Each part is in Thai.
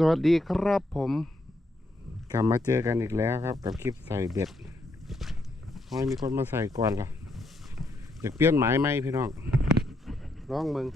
สวัสดีครับผมกลับมาเจอกันอีกแล้วครับ กับคลิปใส่เบ็ดห้อยมีคนมาใส่ก่อนล่ะอยากเปลี่ยนหมายไหมพี่น้องร้องมึง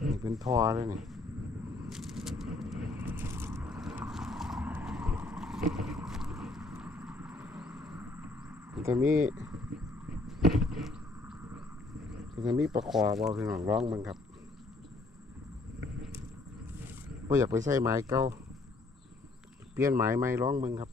นี่เป็นทอเลยนี่มันจะมีมัน จะมีประคอบอพี่น้องร้องมึงครับว่อยากไปใส่ไม้เก่าเปลี่ยนไม้ใหม่ร้องมึงครับ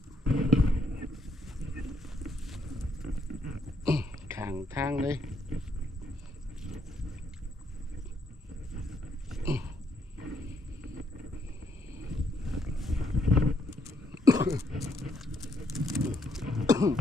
ข้างทางเลย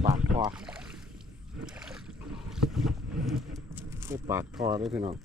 ปากคอ ไม่ปากคอเลยพี่น้อง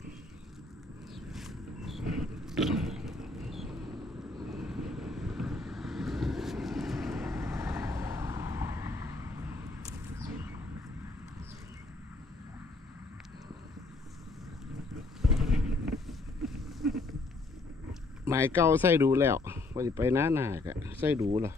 หมายเก่าใส่ดูแล้วว่าจะไปหน้าหนากะใส่ดูเหรอ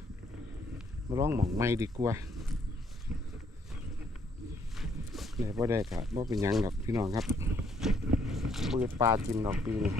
มาลองหมองไม่ดีกว่าเนี่ยว่ได้ครับว่าเป็นยังดอก พี่น้องครับเปิดปลากินดอกปีนี่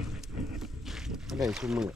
ไม่ได้ชุ่มมือ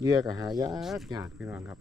เยื่อกับหายากยากพี่น้องครับ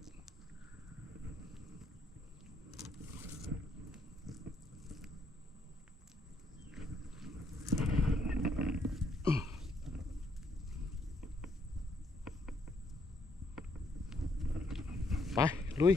ไป ลุย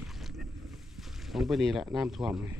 ลงไปนี่แหละน้ำท่วมเลย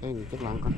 เอ้ยตักหลังก่อน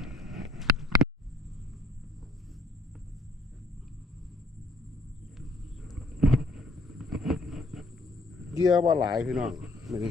เยื่อว่าหลายพี่น้องมาดิ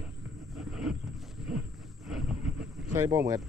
ใส่บ่เหมือด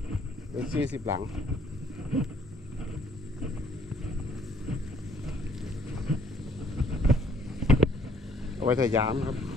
เป็นสี่สิบหลังเอาไว้ใส่ยามครับ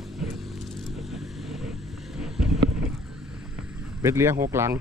เบ็ดเลี้ยหกหลัง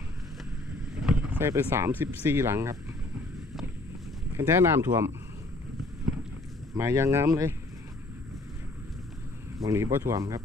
ใส่ไปสามสิบสี่หลังครับกันแท้น้ำท่วม มายังงามเลยบางนี้บ่ท่วมครับ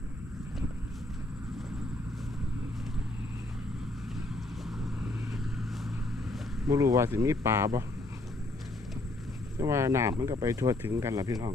บ่รู้ว่าสิมีป่าบ่แต่ว่าน้ำมันก็ไปทั่วถึงกันล่ะพี่น้อง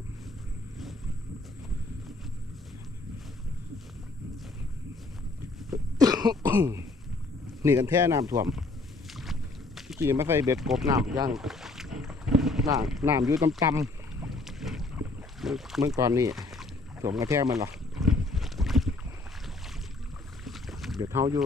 นี่กันแท้น้ำท่วมที่กี่มาใส่เบ็ดกบน้ำย่างน้ำน้ำอยู่ต่ำๆเมื่อเมื่อก่อนนี่สวมกันแท้มันเหรอเดี๋ยวเท้าอยู่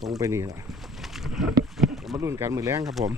ตรงไปนี่แหละมาลุ้นกันมือแรงครับผม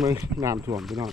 มือน้ำท่วมพี่น้อง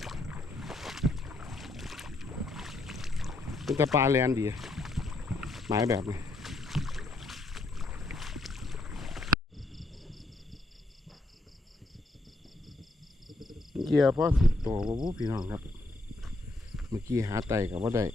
เป็นตะปลาแลนดี หมายแบบนี้ เกียร์พอสิบตัวบ่บูพี่น้องครับ เมื่อกี้หาไตกับว่าได้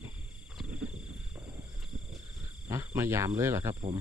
นะมายามเลยล่ะครับ ผม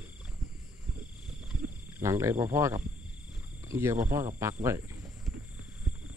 หลังได้พ่อกับเหยียบพ่อกับปักไว้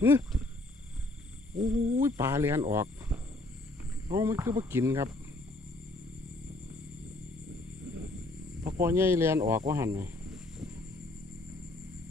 ฮึอู้ยปลาเลียนออกเอามันคือมากินครับพอคอใหญ่เลียนออกว่าหันไง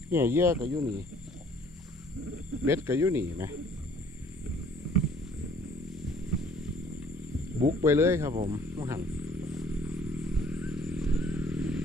เนี่ยเยอะกับยู่นี่ เบ็ดก็อยู่นี่ไหมบุกไปเลยครับผมมหัน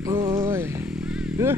เอ้ยเฮ้ย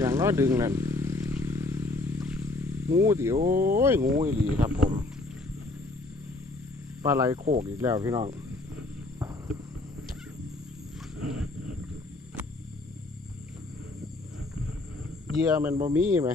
อย่างน้อดึงนั่นงูเดี๋ยวโอ้ยงูอีหลีครับผมปลาไหลโคกอีกแล้วพี่น้องเยื่อมันบ่มีไหม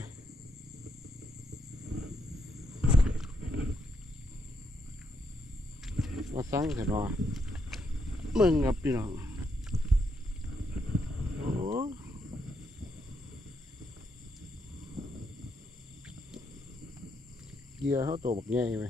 มาสร้าง เถอะเนาะมึงครับพี่น้องโอ้เหยื่อเขาตัวบักใหญ่ไหม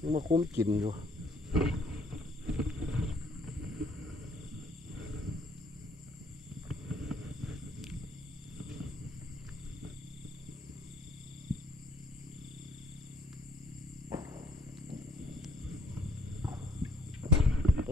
ยังมาคุ้มกินอยู่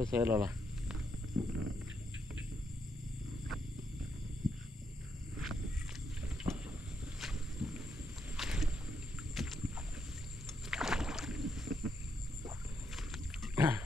ใส่แล้วล่ะ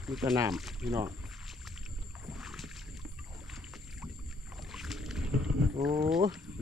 มีแตะน้ำพี่น้องโอ้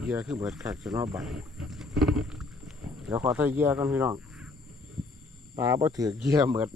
เยื่อคือเบิดคักจะนอบัตเดี๋ยวขอใส่เยื่อกันพี่น้องปลาบ่ถือเยื่อเบิด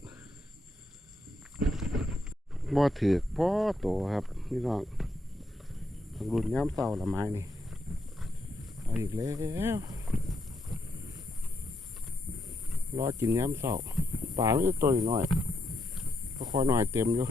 บ่ถือกพ่อโตครับพี่น้องรุ่นย้ำเศร้าละไม้นี่เอาอีกแล้วรอกินย้ำเศร้าปลาไม่ได้ตัวน้อยก็คอหน่อยเต็มอยู่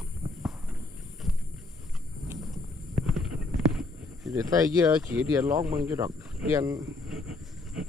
สิได้ใส่เยื่อขี่เดียนร้องมึงจะดอกเปลี่ยน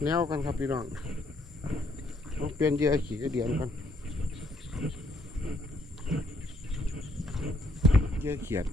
แนวกันครับพี่น้องต้องเปลี่ยนเยื่อขี่เดียนกันเห ยื่อเขียด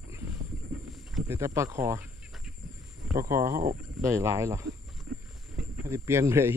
เป็นต่ปลาคอปลาคอเขาได้หลายเหรอเขาจะเปลี่ยนเลย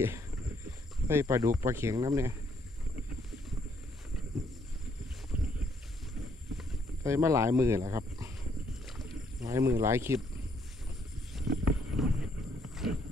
ใส่ปลาดุกปลาเข็งน้ำเนี่ยใส่มาหลายมือแล้วครับ หลายมือหลายคลิป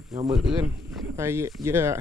เดี๋ยวมืออื่นไปเยอะ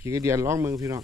ขี่เดียนร้องมือพี่น้อง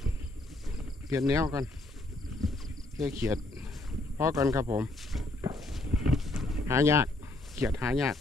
เปลี่ยนแนวกันเพื่อเขียดพอกันครับผม หายากเขียดหายาก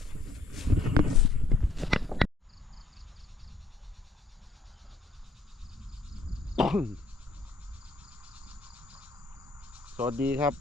สวัสดีครับ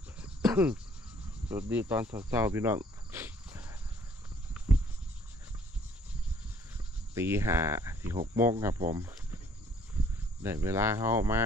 สวัสดีตอนเช้าๆพี่น้องตีห้าสี่หกโมงครับผม ได้เวลาเข้ามา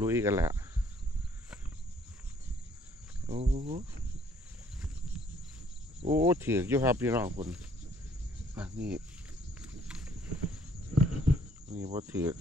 ลุยกันแล้ว อ้โอ้ถือกอยู่ครับพี่น้องคุณนี่นี่พอถือก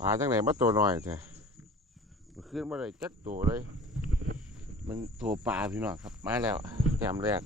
ปลาจังไหนมาตัวน้อยแต่มันขึ้นมาเลยจักตัวเลย มันตัวปลาพี่น้องครับ มาแล้วแต้มแรก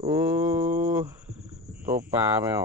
โอ้ตัวปลาแมว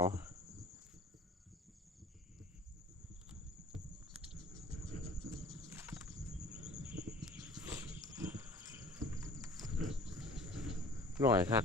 หน่อยครับ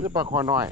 นี่ปลาคอหน่อย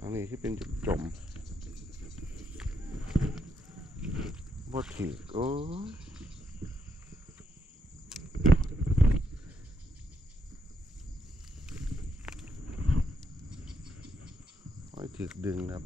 อันนี้ที่เป็นจุดจมบดถีกโอ้ยโอ้ยถีก ดึงครับ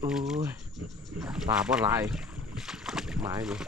โอ้ยปลาบ่ลาย ไม้นี่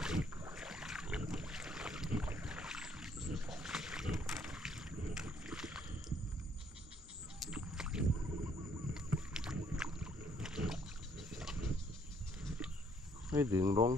ไม่ดึงลง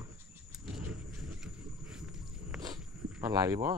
ปลาไหลบ่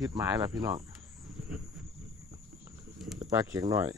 ใส่ผิดหมายล่ะพี่น้องปลาเขียงหน่อย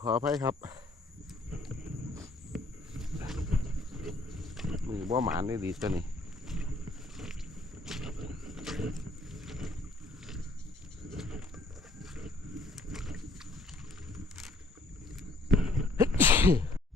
ขออภัยครับ มือบ่หมานได้ดีตัวนี้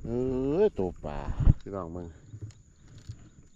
เออตัวป่าพี่น้องมึง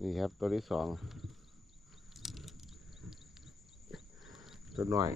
นี่ครับตัวที่สอง ตัวหน่อย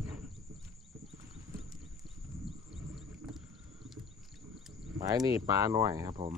หมายนี่ปลาหน่อยครับผม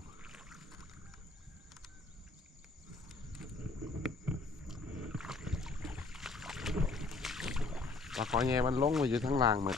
ปลาขอแงมันลงไปอยู่ทั้งล่างหมด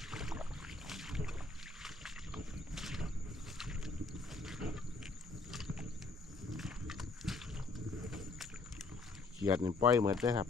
เขียดนี่ปล่อยหมดเลยครับ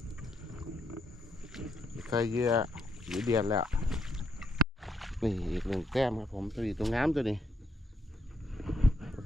ใส่เหยื่อ สีเดือนแล้ว นี่อีกหนึ่งแต้มครับผมตัวนี้ตัวงามตัวนี้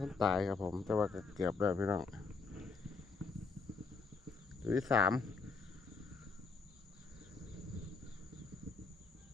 ท่านตายครับผม แต่ว่าเกือบได้พี่น้องตัวที่สาม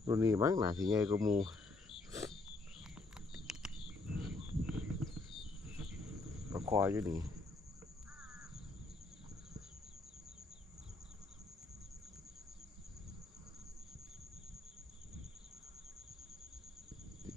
ตัวนี้มั้งหนาสีใหญ่กว่ามูประคอยอยู่นี่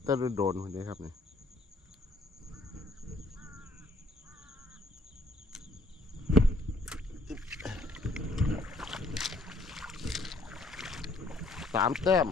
ตะลุโดนคนนี้ครับนี่สามแต้ม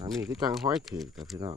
อันนี้คือจังห้อยถือกับพี่น้อง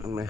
อันไหน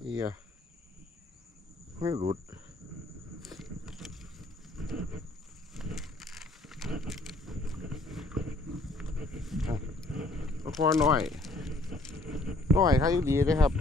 เอียไม่หลุดเอาเอาคอหน่อยหน่อยครับอยู่ดีเลยครับ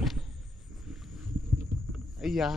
ไอ้ยา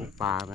พวกปลาไหม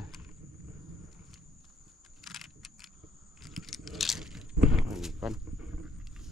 นี่ก่อน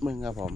มึงครับผม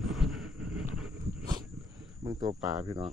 มึงตัวปลาพี่น้อง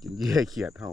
กินเยื่อเขียดเฮา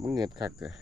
มึงเงียดคักเลย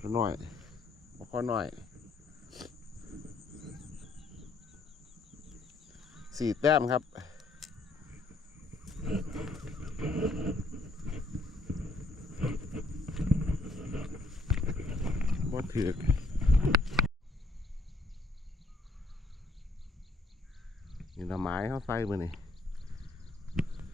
ตัวน้อยบ่พอหน้อย สี่แต้มครับ บ่ถือกนี่ละไม้เขาใส่มือนี่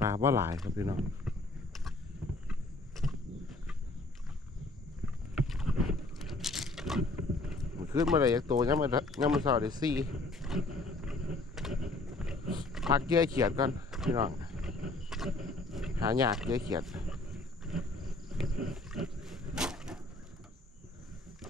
ปลาบ่หลายครับพี่น้องมันขึ้นมาได้จากตัวยังมายังมาสอดได้สี่พักเยื่อเขียดก่อน พี่น้อง หายากเยื่อเขียด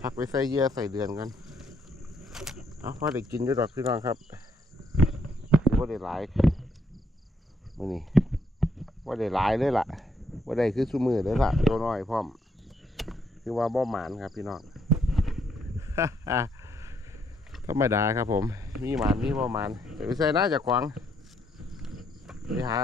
พักไปใส่เยื่อใส่เดือนกันเอาพอได้กินด้วยดอกพี่น้องครับว่าได้หลายมือนี่ว่าได้หลายเลยล่ะว่าได้คือสุมือเลยล่ะตัวน้อยพร้อม คือว่าบ่หมานครับพี่น้องธรรมดาครับผม มีหมานมีบ่หมานไปใส่น่าจะขวาง ไปหา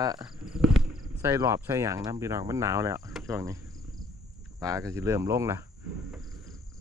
ใส่หลอบใส่หยางน้ำพี่น้องมันหนาวแล้ว ช่วงนี้ปลาก็จะเริ่มลงละ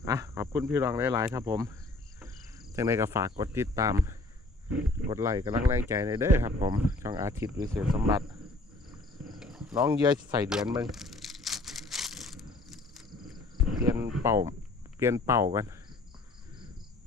อะขอบคุณพี่รองหลายๆครับผมจังใดก็ฝากกดติดตาม กดไลค์กำลังแรงใจในเด้อครับ ผม ช่องอาทิตย์วิเศษสมบัติ น้องเยื่อใส่เดือนมึงเปลี่ยนเป่า เปลี่ยนเป่ากัน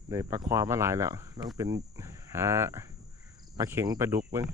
เลยปลาความาหลายแล้ว ต้องเป็นหาปลาเข็งปลาดุกมึง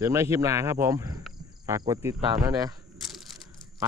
เห็นไหมคลิปนาครับผม ฝากกดติดตามนะเนี่ยไป